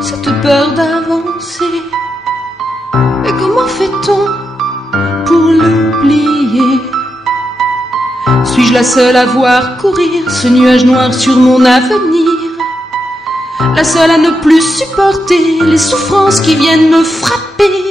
cette peur d'avancer? Et comment fait-on pour l'oublier? Suis-je la seule à voir courir ce nuage noir sur mon avenir? La seule à ne plus supporter les souffrances qui viennent me frapper?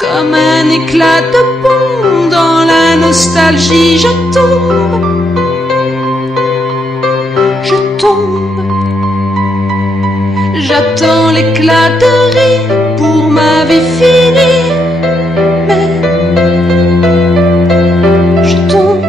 Comme un éclat de bombe dans la nostalgie, je tombe J'attends l'éclat de rire pour ma vie finie. Mais je tombe.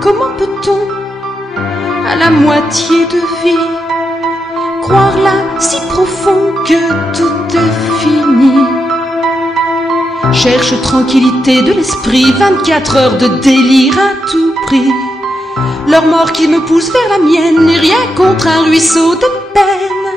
Comment peut-on, à la moitié de vie, croire là si profond que tout est fini? Cherche tranquillité de l'esprit, 24 heures de délire à tout prix. Leur mort qui me pousse vers la mienne n'est rien contre un ruisseau de peine.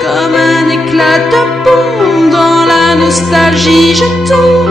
Comme un éclat de bombe dans la nostalgie, je tombe.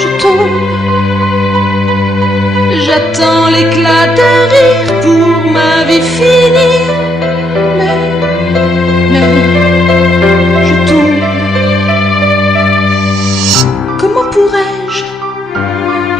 Je tombe. J'attends l'éclat de rire pour ma vie finie. Mais, mais, je tombe. Comment pourrais-je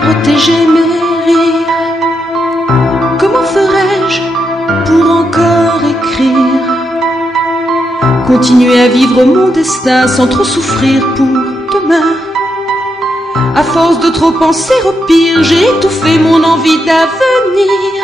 protéger mes Continuer à vivre mon destin sans trop souffrir pour demain. À force de trop penser au pire, j'ai étouffé mon envie d'avenir.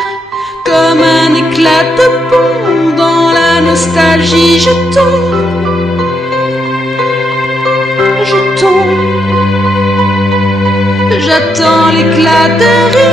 Comme un éclat de bombe dans la nostalgie, je tombe. Je tombe. J'attends l'éclat de rire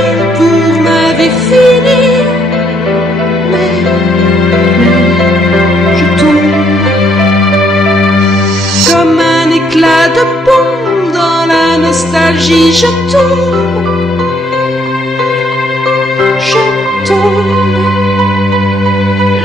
nostalgie. Je tombe, je tombe.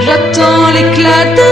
J'attends l'éclat de.